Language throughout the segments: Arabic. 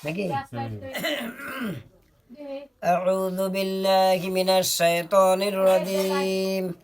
أعوذ بالله من الشيطان الرجيم.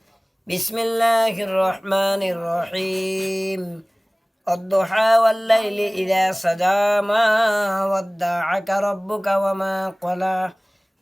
بسم الله الرحمن الرحيم. الضحى والليل إذا سجى ما ودعك ربك وما قلى.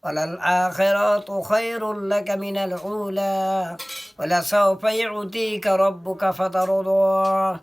وللآخرة خير لك من الأولى. ولسوف يعطيك ربك فترضى.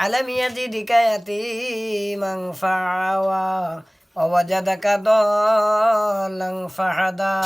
ألم يجدك يتيما فعوى. ووجدك ضالا فهدى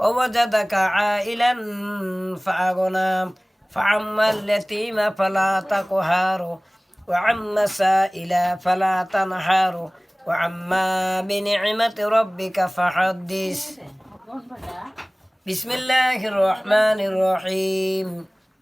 ووجدك عائلا فأغنى. فعما اليتيم فلا تقهر وعما السائل فلا تنحر وعما بنعمة ربك فحدث. بسم الله الرحمن الرحيم.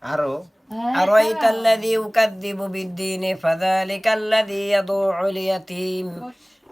আরো أرأيت الذي يكذب بالدين فذلك الذي يضوع اليتيم.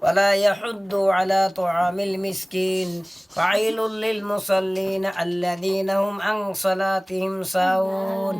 ولا يحض على طعام المسكين. فعيل للمصلين الذين هم عن صلاتهم ساون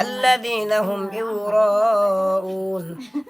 الذين هم يراءون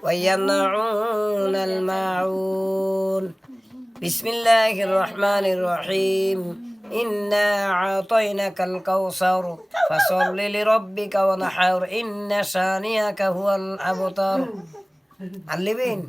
ويمنعون الماعون. بسم الله الرحمن الرحيم. إنا أعطينك الكوثر. فصل لربك ونحر. إن شانئك هو الأبتر. علمين.